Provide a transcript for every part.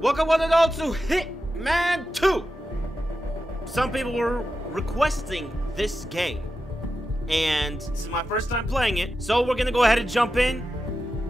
Welcome one and all to Hitman 2! Some people were requesting this game. And this is my first time playing it. So we're gonna go ahead and jump in.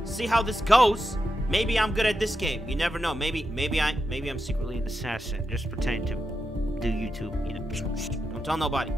See how this goes. Maybe I'm good at this game. You never know. Maybe maybe I maybe I'm secretly an assassin. Just pretending to do YouTube. You know. Don't tell nobody.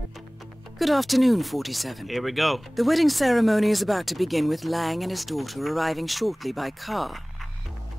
Good afternoon, 47. Here we go. The wedding ceremony is about to begin with Lang and his daughter arriving shortly by car.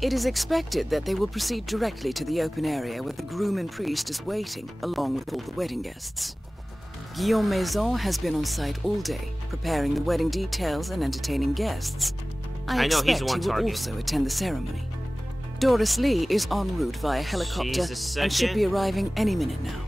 It is expected that they will proceed directly to the open area where the groom and priest is waiting, along with all the wedding guests. Guillaume Maison has been on site all day, preparing the wedding details and entertaining guests. I, I know, he's expect the one he will target. also attend the ceremony. Doris Lee is en route via helicopter and should be arriving any minute now.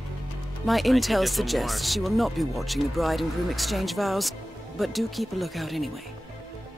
My intel suggests she will not be watching the bride and groom exchange vows, but do keep a lookout anyway.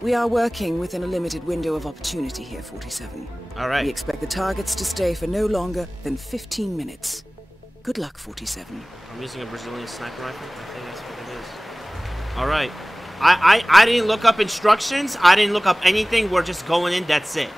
We are working within a limited window of opportunity here, 47. All right. We expect the targets to stay for no longer than 15 minutes. Good luck, 47. I'm using a Brazilian sniper rifle. I think that's what it is. All right. I, I I didn't look up instructions. I didn't look up anything. We're just going in. That's it.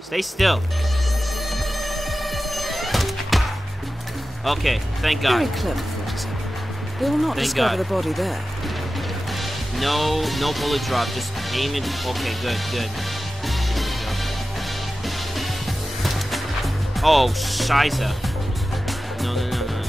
Stay still. Okay. Thank God. Very clever, 47. They will not Thank discover God. the body there. No no bullet drop. Just aim it. Okay. Good. Good. Go. Oh, Shiza. No, no, no, no, no.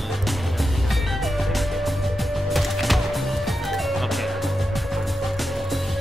Okay.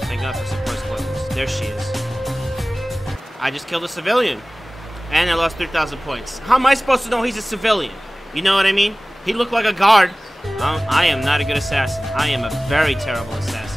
Thank God for suppressed weapons. There she is. I just killed a civilian. And I lost 3,000 points. How am I supposed to know he's a civilian? You know what I mean? He looked like a guard. Um, I am not a good assassin. I am a very terrible assassin.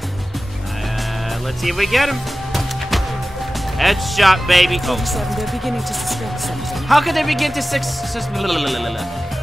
Let's see if we get him. Headshot, baby. Oh, 47, they're beginning to suspect something. how could they begin to sus sus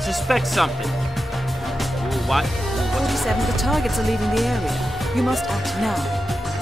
suspect something? Ooh, what? Ooh, what's 47, the targets are leaving the area. You must act now.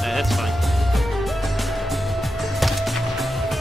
That's fine.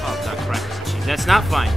Oh, God. That's not fine.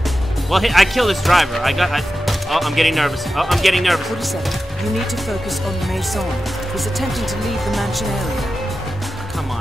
Well, hey, I killed this driver. I got. I, oh, I'm getting nervous. Oh, I'm getting nervous. 47, you need to focus on Maison. He's attempting to leave the mansion area.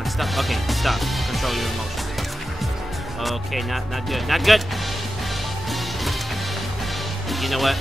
Stop. Okay, stop. Control your emotions. Okay, not not good. Not good. You know what?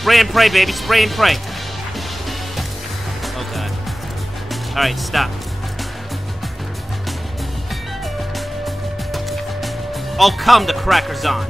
Spray and pray, baby. Spray and pray. Oh God. All right, stop. Oh, come the crackers on.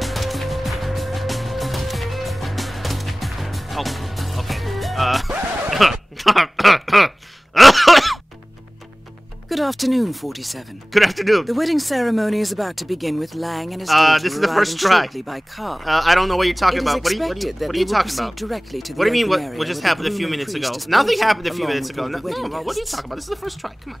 Afternoon, 47. Good afternoon. The wedding ceremony is about to begin with Lang and his Uh, this is the first try. shortly by car. Uh, I don't know what you're talking about. What are you, what are you, what are you talking about? directly to the What do you mean? What, what just happened a few minutes ago? Nothing happened a few minutes ago. No, no, what are you talking about? This is the first try. Come on.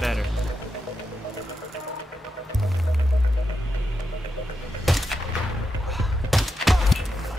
Better.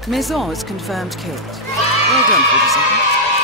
Maison is confirmed killed. Well done, 47.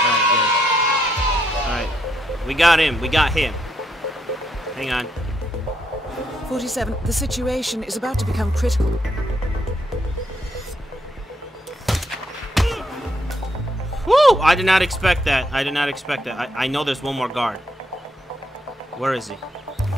Alright, good. Alright. We got him. We got him. Hang on. 47, the situation is about to become critical. Woo! I did not expect that. I did not expect that. I, I know there's one more guard. Where is he?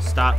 Stop.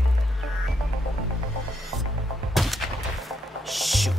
Shoot.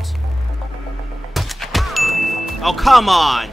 Oh, come on!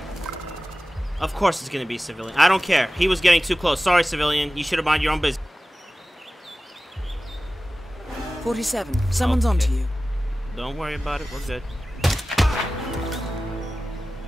Of course it's gonna be civilian. I don't care. He was getting too close. Sorry, civilian. You should have mind your own business. 47, someone's Okay. onto you. Don't worry about it. We're good.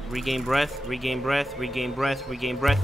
Regain breath, regain breath, regain breath, regain breath.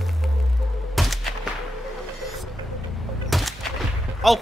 Oh,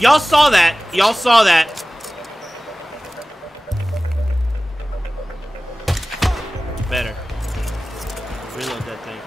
y'all saw that. Y'all saw that. Reload that thing.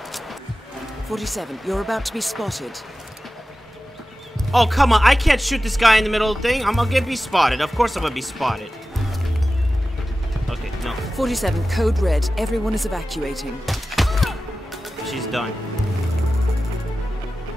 47, you're about to be spotted. Oh, come on. I can't shoot this guy in the middle of the thing. I'm gonna get be spotted. Of course I'm gonna be spotted. Okay, no. 47, code red. Everyone is evacuating. She's done.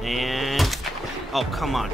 And... Oh, come on.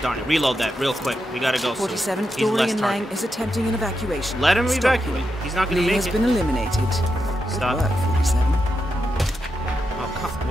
Darn it. Reload that real quick. We gotta go. soon. 47, He's Dorian Lang target. is attempting an evacuation. Let him Stop evacuate. He's not gonna Lee make has it. been eliminated. Good Stop. work, 47.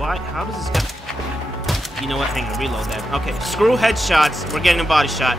Why? How does this guy... you know what? Hang on, reload that. Okay, screw headshots. We're getting a body shot.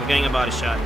We're getting a body shot.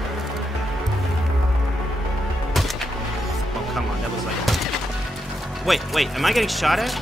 Oh, come on. That was like... Wait, wait. Am I getting shot at?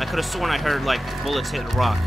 I could have sworn I heard, like, bullets hit a rock.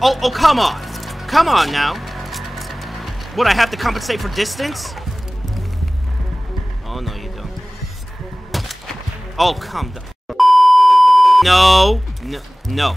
Oh, oh, come on. Come on now. What, I have to compensate for distance? Oh, no, you don't. Oh, come the... No. No. No.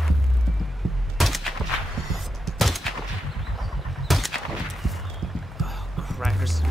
Oh, crackers.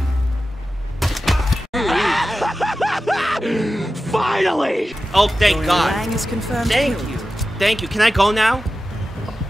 Finally! Oh, thank Lawyer God. Lang is confirmed Thank killed. you. Thank you. Can I go now?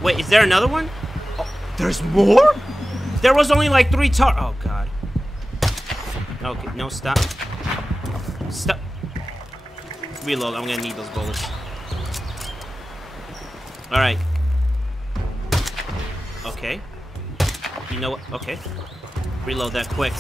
Wait, is there another one? Oh, there's more? There was only like three tar- Oh, God. Okay, no, stop. Stop. Reload. I'm gonna need those bullets. Alright. Okay. You know what? Okay. Reload that quick.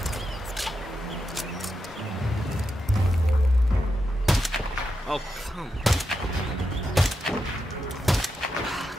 Oh, come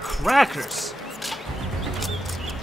Crackers!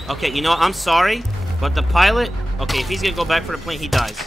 Okay, you know what? I'm sorry, but the pilot... Okay, if he's gonna go back for the plane, he dies.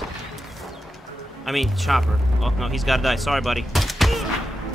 I mean, Chopper. Oh, no, he's gotta die. Sorry, buddy.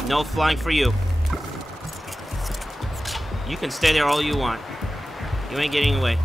No flying for you. You can stay there all you want. You ain't getting away.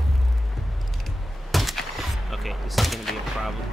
Okay, this is gonna be a problem.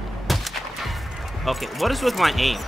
Okay, what is with my aim?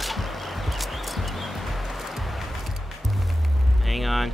Hang on.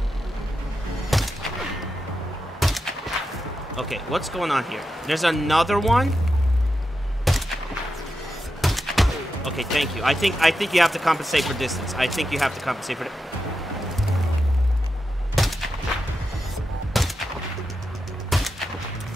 Okay, what's going on here? There's another one? Okay, thank you. I think I think you have to compensate for distance. I think you have to compensate for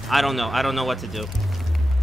I don't know. I don't know what to do.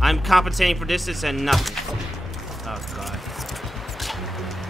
I'm compensating for distance and nothing. Oh god.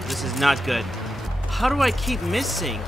This is not good. How do I keep missing?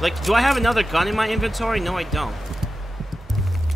Like, do I have another gun in my inventory? No, I don't.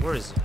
Where is it?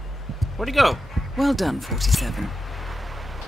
Where'd he go? Well done, 47.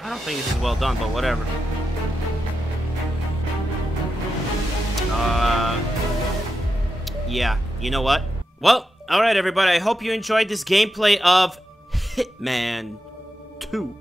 I don't think this is well done, but whatever. Yeah, you know what? Well, alright everybody, I hope you enjoyed this gameplay of Hitman 2.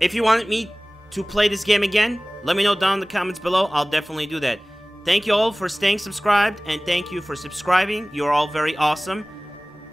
If you wanted me to play this game again, let me know down in the comments below. I'll definitely do that. Thank you all for staying subscribed, and thank you for subscribing. You're all very awesome.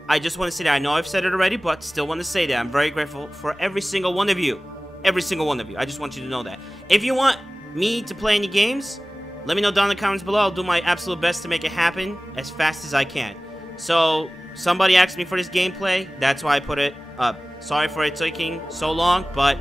I just want to say that I know I've said it already, but still want to say that I'm very grateful for every single one of you. Every single one of you. I just want you to know that. If you want me to play any games, let me know down in the comments below. I'll do my absolute best to make it happen as fast as I can. So, somebody asked me for this gameplay. That's why I put it up. Sorry for it taking so long, but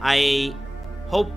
I hope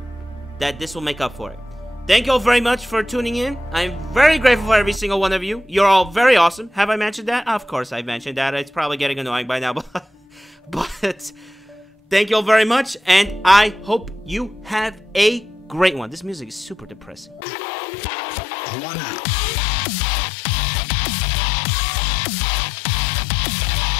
that this will make up for it. Thank you all very much for tuning in. I'm very grateful for every single one of you. You're all very awesome. Have I mentioned that? Of course I've mentioned that. It's probably getting annoying by now, but, but thank you all very much, and I hope you have a great one. This music is super depressing.